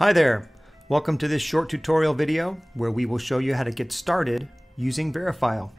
Hi there! Welcome to this short tutorial video where we will show you how to get started using Verifyle.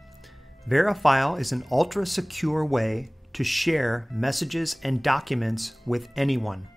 Verifyle is an ultra secure way to share messages and documents with anyone.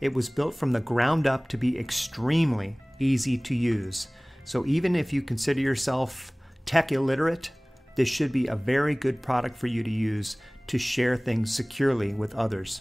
It was built from the ground up to be extremely easy to use. So even if you consider yourself tech illiterate, this should be a very good product for you to use to share things securely with others.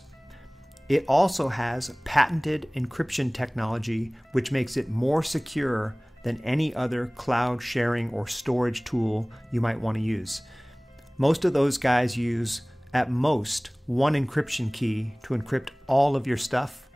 It also has patented encryption technology, which makes it more secure than any other cloud sharing or storage tool you might want to use. Most of those guys use, at most, one encryption key to encrypt all of your stuff,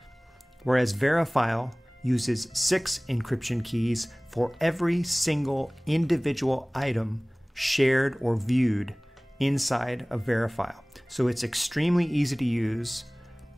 whereas Verifyle uses six encryption keys for every single individual item shared or viewed inside of Verifyle. So it's extremely easy to use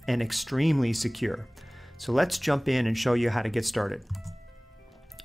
and extremely secure. So let's jump in and show you how to get started.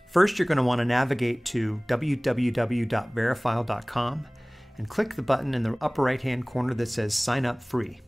First, you're going to want to navigate to www.verifyle.com and click the button in the upper right hand corner that says sign up free.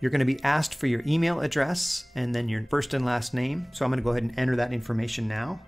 You're going to be asked for your email address and then your first and last name. So I'm going to go ahead and enter that information now.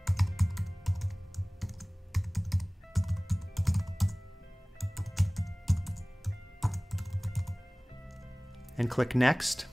And click Next.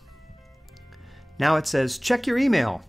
Now it says, check your email.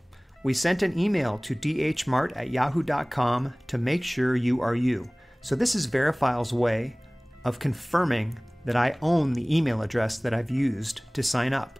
We sent an email to dhmart at yahoo.com to make sure you are you. So this is Verifyle's way of confirming that I own the email address that I've used to sign up.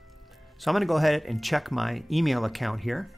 So I'm going to go ahead and check my email account here.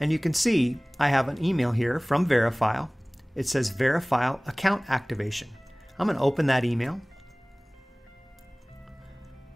And you can see I have an email here from Verifyle. It says Verifyle account activation. I'm going to open that email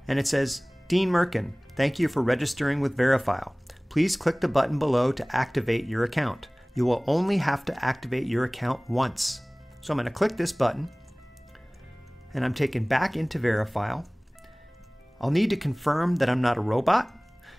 and it says, Dean Merkin, thank you for registering with Verifyle. Please click the button below to activate your account. You will only have to activate your account once. So I'm going to click this button and I'm taken back into Verifyle. I'll need to confirm that I'm not a robot,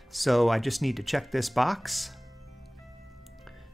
so I just need to check this box.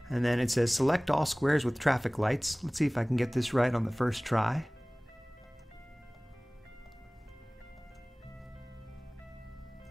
And then it says select all squares with traffic lights. Let's see if I can get this right on the first try.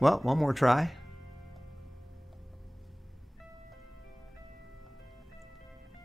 Well, one more try.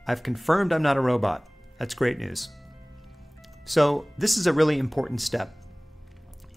I've confirmed I'm not a robot. That's great news. So this is a really important step.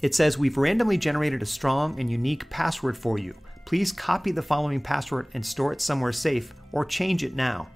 It says we've randomly generated a strong and unique password for you. Please copy the following password and store it somewhere safe or change it now.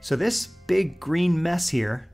So this big green mess here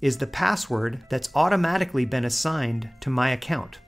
is the password that's automatically been assigned to my account.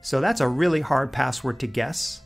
So that's a really hard password to guess,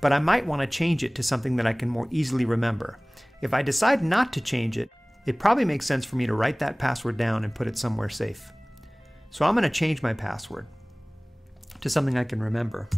but I might want to change it to something that I can more easily remember. If I decide not to change it, it probably makes sense for me to write that password down and put it somewhere safe. So I'm going to change my password to something I can remember.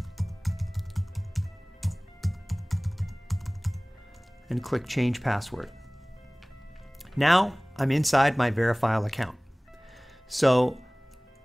And click Change Password. Now I'm inside my Verifyle account. So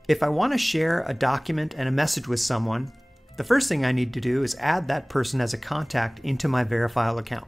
if I want to share a document and a message with someone, the first thing I need to do is add that person as a contact into my Verifyle account.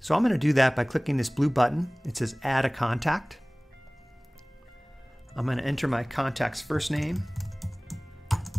So I'm going to do that by clicking this blue button. It says Add a Contact. I'm going to enter my contact's first name,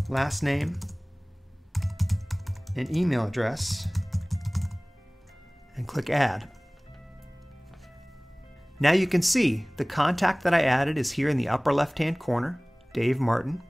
last name, and email address, and click Add. Now you can see the contact that I added is here in the upper left-hand corner. Dave Martin.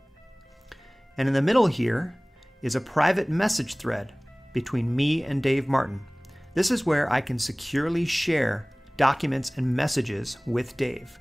And in the middle here is a private message thread between me and Dave Martin. This is where I can securely share documents and messages with Dave.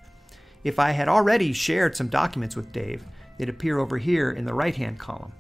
If I had already shared some documents with Dave, they'd appear over here in the right-hand column.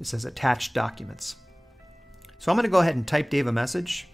It says attached documents. So I'm going to go ahead and type Dave a message.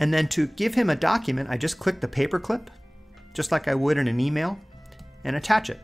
And then to give him a document, I just click the paperclip, just like I would in an email, and attach it.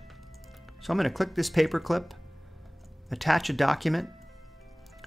So I'm going to click this paperclip, attach a document.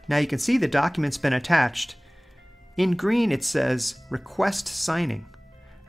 Now you can see the document's been attached. In green it says request signing,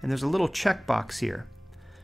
and there's a little checkbox here.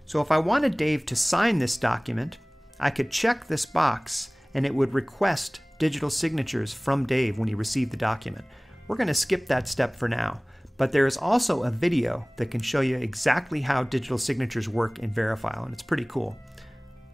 So if I wanted Dave to sign this document, I could check this box and it would request digital signatures from Dave when he received the document. We're going to skip that step for now. But there is also a video that can show you exactly how digital signatures work in Verifyle, and it's pretty cool.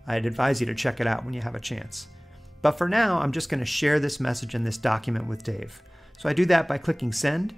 I'd advise you to check it out when you have a chance. But for now, I'm just going to share this message in this document with Dave. So I do that by clicking send.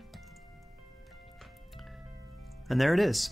And there it is.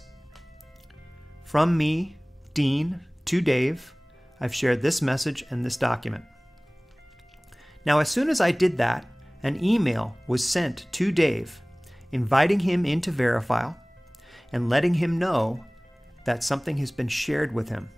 From me, Dean, to Dave, I've shared this message and this document. Now, as soon as I did that, an email was sent to Dave inviting him into Verifyle and letting him know that something has been shared with him.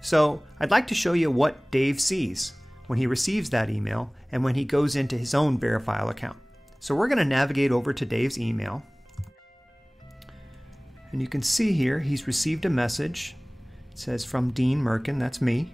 So I'd like to show you what Dave sees when he receives that email and when he goes into his own Verifyle account. So we're going to navigate over to Dave's email. And you can see here he's received a message. It says from Dean Merkin, that's me.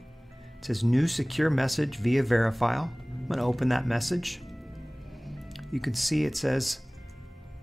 It says new secure message via Verifyle. I'm going to open that message. You can see it says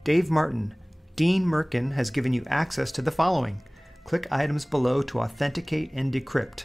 Dave Martin, Dean Merkin has given you access to the following. Click items below to authenticate and decrypt.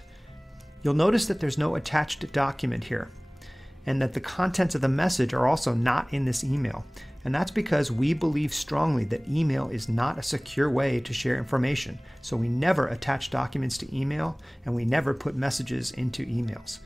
You'll notice that there's no attached document here and that the contents of the message are also not in this email. And that's because we believe strongly that email is not a secure way to share information. So we never attach documents to email and we never put messages into emails.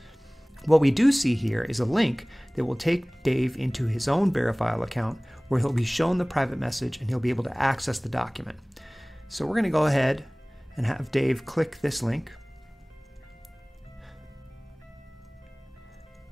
What we do see here is a link that will take Dave into his own Verifyle account where he'll be shown the private message and he'll be able to access the document. So we're going to go ahead and have Dave click this link.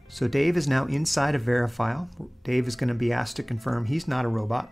So Dave is now inside of Verifyle. Dave is going to be asked to confirm he's not a robot.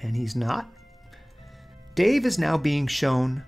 And he's not. Dave is now being shown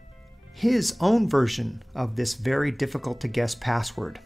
his own version of this very difficult to guess password.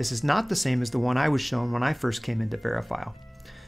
This is not the same as the one I was shown when I first came into Verifyle.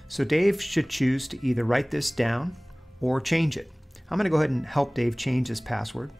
So Dave should choose to either write this down or change it. I'm going to go ahead and help Dave change his password.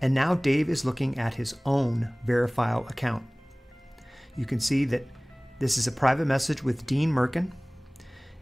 And now Dave is looking at his own Verifyle account. You can see that this is a private message with Dean Merkin,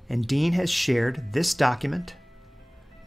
and Dean has shared this document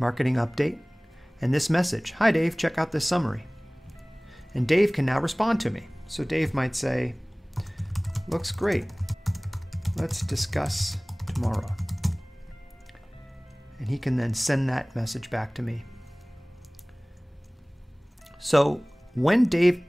marketing update, and this message. Hi, Dave, check out this summary. And Dave can now respond to me. So Dave might say, looks great. Let's discuss tomorrow. And he can then send that message back to me. So when Dave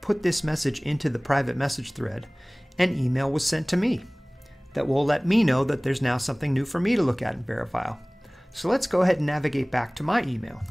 put this message into the private message thread, an email was sent to me that will let me know that there's now something new for me to look at in Verifyle. So let's go ahead and navigate back to my email.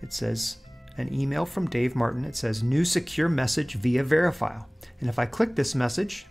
It says an email from Dave Martin. It says new secure message via Verifyle. And if I click this message,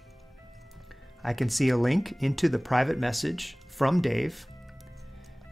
I can see a link into the private message from Dave.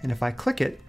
And if I click it,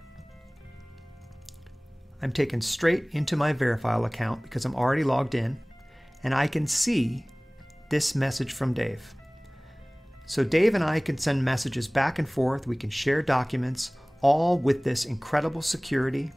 I'm taken straight into my Verifyle account because I'm already logged in and I can see this message from Dave. So Dave and I can send messages back and forth. We can share documents, all with this incredible security,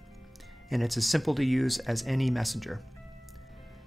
and it's as simple to use as any messenger.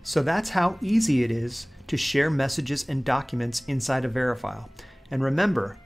So that's how easy it is to share messages and documents inside of Verifyle. And remember,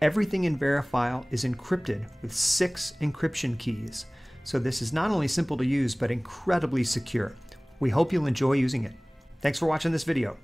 everything in Verifyle is encrypted with six encryption keys. So this is not only simple to use, but incredibly secure. We hope you'll enjoy using it. Thanks for watching this video.